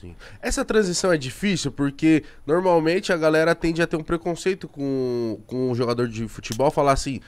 Sim. Essa transição é difícil porque normalmente a galera tende a ter um preconceito com, com um jogador de futebol, falar assim: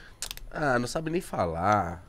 ah, não sabe nem falar.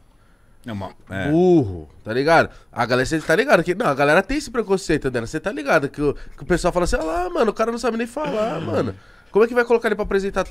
É uma, é. Burro, tá ligado? A galera, você tá ligado? Que, não, a galera tem esse preconceito, Dana. Você tá ligado? Que, o- que o pessoal fala assim: ah lá, mano, o cara não sabe nem falar, mano. Como é que vai colocar ele pra apresentar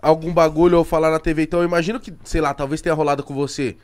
algum bagulho ou falar na TV? Então eu imagino que, sei lá, talvez tenha rolado com você.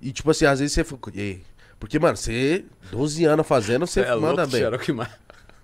E tipo assim, às vezes você ficou. "Ei", Porque, mano, você, 12 anos fazendo, você é manda louco, bem. Era o que mais.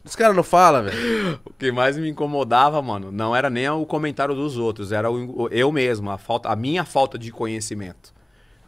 Os caras não falam, velho. O que mais me incomodava, mano, não era nem o comentário dos outros, era o- eu mesmo, a, falta, a minha falta de conhecimento.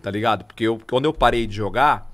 Tá ligado? Porque eu, quando eu parei de jogar,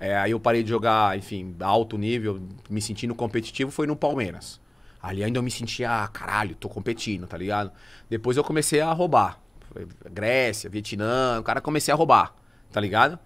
é, aí eu parei de jogar, enfim, alto nível, me sentindo competitivo, foi no Palmeiras. Ali ainda eu me sentia, ah, caralho, tô competindo, tá ligado? Depois eu comecei a roubar. Grécia, Vietnã, o cara comecei a roubar, tá ligado?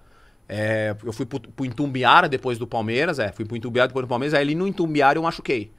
É, eu fui pro, pro Itumbiara depois do Palmeiras, é, fui pro Itumbiara depois do Palmeiras, aí ali no Itumbiara eu machuquei.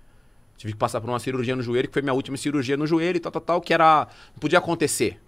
Tive que passar por uma cirurgia no joelho, que foi minha última cirurgia no joelho e tal, tal, tal, que era. Não podia acontecer.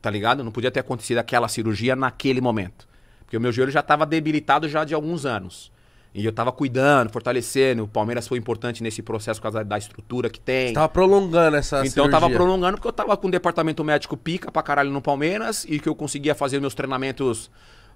Tá ligado? Não podia ter acontecido aquela cirurgia naquele momento. Porque o meu joelho já estava debilitado já de alguns anos. E eu tava cuidando, fortalecendo. O Palmeiras foi importante nesse processo por causa da, estrutura que tem. Tava prolongando essa Então eu tava cirurgia. prolongando porque eu tava com um departamento médico pica pra caralho no Palmeiras e que eu conseguia fazer meus treinamentos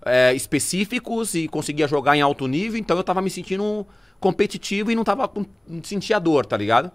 é, específicos e conseguia jogar em alto nível, então eu tava me sentindo competitivo e não tava com, não sentia dor, tá ligado?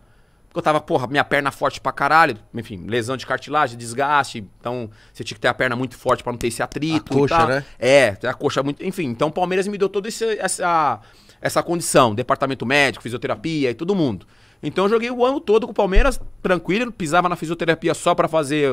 Porque eu tava, porra, minha perna forte pra caralho, enfim, lesão de cartilagem, desgaste, então você tinha que ter a perna muito forte pra não ter esse atrito A coxa, né? É, a coxa muito, enfim, então o Palmeiras me deu toda essa essa condição, departamento médico, fisioterapia e todo mundo. Então eu joguei o ano todo com o Palmeiras, tranquilo, pisava na fisioterapia só pra fazer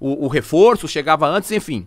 o, o reforço, chegava antes, enfim.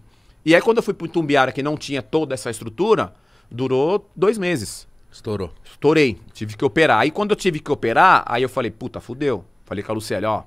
E aí quando eu fui pro Itumbiara, que não tinha toda essa estrutura, durou dois meses. Estourou. Estourei, tive que operar. Aí quando eu tive que operar, aí eu falei, puta, fudeu. Falei com a Lucélia, ó,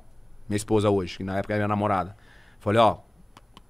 minha esposa hoje, que na época era minha namorada. Falei, ó,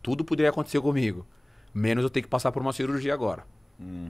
tudo poderia acontecer comigo. Menos eu ter que passar por uma cirurgia agora.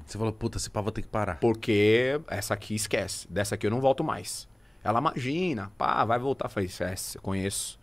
Você falou, puta, esse pau vou ter que parar. Porque essa aqui esquece. Dessa aqui eu não volto mais. Ela imagina, pá, vai voltar. Falei, eu conheço.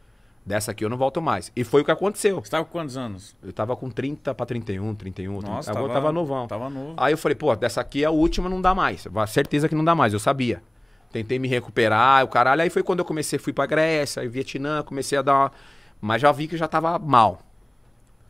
Dessa aqui eu não volto mais. E foi o que aconteceu. Você tava com quantos anos? Eu tava com 30 pra 31, 31, Nossa, 30. Eu tava- tava novão. Tava novo. Aí eu falei, pô, dessa aqui é a última, não dá mais. Certeza que não dá mais, eu sabia. Tentei me recuperar, o caralho. Aí foi quando eu comecei, fui pra Grécia, aí Vietnã, comecei a dar uma... Mas já vi que já tava mal.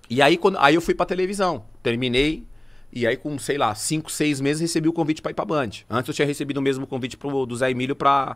E aí, quando... aí eu fui pra televisão. Terminei. E aí, com, sei lá, cinco, seis meses, recebi o convite pra ir pra Band. Antes eu tinha recebido o mesmo convite pro, do Zé Emílio pra,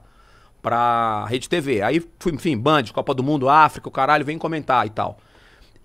pra Rede TV. Aí fui, enfim, Band, Copa do Mundo, África, o caralho, vem comentar e tal.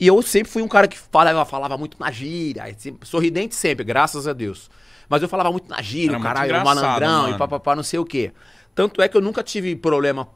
E eu sempre fui um cara que falava, falava muito na gíria, sorridente sempre, graças a Deus. Mas eu falava muito na gíria, Era o caralho, o malandrão mano. e papapá, não sei o quê. Tanto é que eu nunca tive problema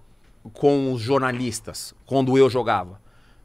com os jornalistas quando eu jogava.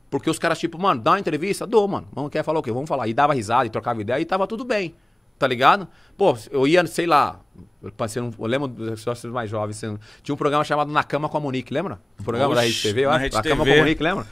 Porque os caras, tipo, mano, dá uma entrevista? Dou, mano. Vamos, quer falar o quê? Vamos falar. E dava risada e trocava ideia e tava tudo bem. Tá ligado? Pô, eu ia, sei lá. Eu, passei um- eu lembro dos sócios mais jovens. assim, Tinha um programa chamado Na Cama com a Monique, lembra? Um programa da Oxe, Rede TV, na. Rede Na Cama com a Monique, lembra?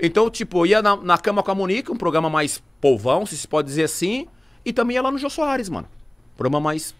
Então, tipo, eu ia na, na Cama com a Monique, um programa mais povão, se se pode dizer assim. E também ia lá no Jô Soares, mano. Programa mais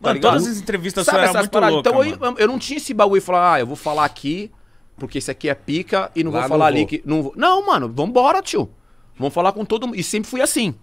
Mano, ligado? todas as entrevistas Sabe suas eram muito paradas? loucas, Então eu, mano. eu não tinha esse bagulho de falar, ah, eu vou falar aqui, porque esse aqui é pica e não Lá vou não falar ali vou. que. Não, vou. não, mano, vambora, tio. Vamos falar com todo mundo. E sempre fui assim.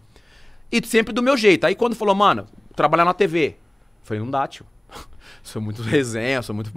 E sempre do meu jeito. Aí quando falou, mano, trabalhar na TV. Falei, não dá, tio. Sou muito resenha, sou muito.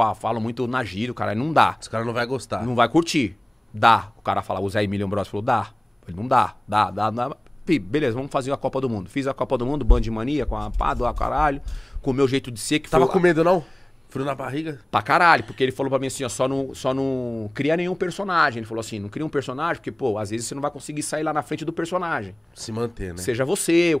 Falo muito na gíria, cara. Não dá. Os caras não vão gostar. Não vai curtir. Dá. O cara fala, o Zé Emílio Ambrosio falou, dá. Falei, não dá, dá, dá, dá. Beleza, vamos fazer a Copa do Mundo. Fiz a Copa do Mundo, Band de Mania, com a pá do caralho, com o meu jeito de ser, que Tava foi com medo, não? Frio na barriga? Pra caralho, porque ele falou pra mim assim, ó, só não, só não cria nenhum personagem. Ele falou assim, não cria um personagem, porque, pô, às vezes você não vai conseguir sair lá na frente do personagem. Se manter, né? Seja você, o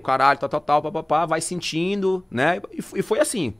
caralho, tal, tal, tal, papapá, vai sentindo, né? E, e foi assim.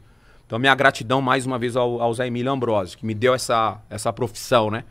Então, minha gratidão mais uma vez ao, ao Zé Emílio Ambrosio, que me deu essa, essa profissão, né?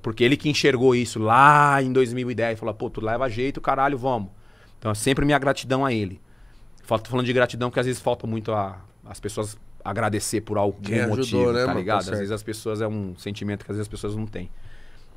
Porque ele que enxergou isso lá em 2010, falou, pô, tu leva jeito, caralho, vamos. Então, é sempre minha gratidão a ele. Fal- Tô falando de gratidão porque às vezes falta muito a, as pessoas agradecer por algum Quem ajudou, motivo, né, tá mano? ligado? Tá às vezes as pessoas é um sentimento que às vezes as pessoas não têm.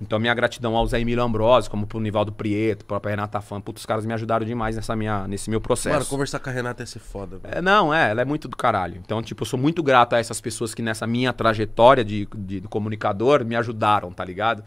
Então, minha gratidão ao Zé Emílio Ambrosio, como pro Nivaldo Prieto, própria Renata Fã. Putz, os caras me ajudaram demais nessa minha, nesse meu processo. Mano, conversar com a Renata ia ser foda, velho. É, não, é, ela é muito do caralho. Então, tipo, eu sou muito grato a essas pessoas que nessa minha trajetória de, de, de comunicador me ajudaram, tá ligado?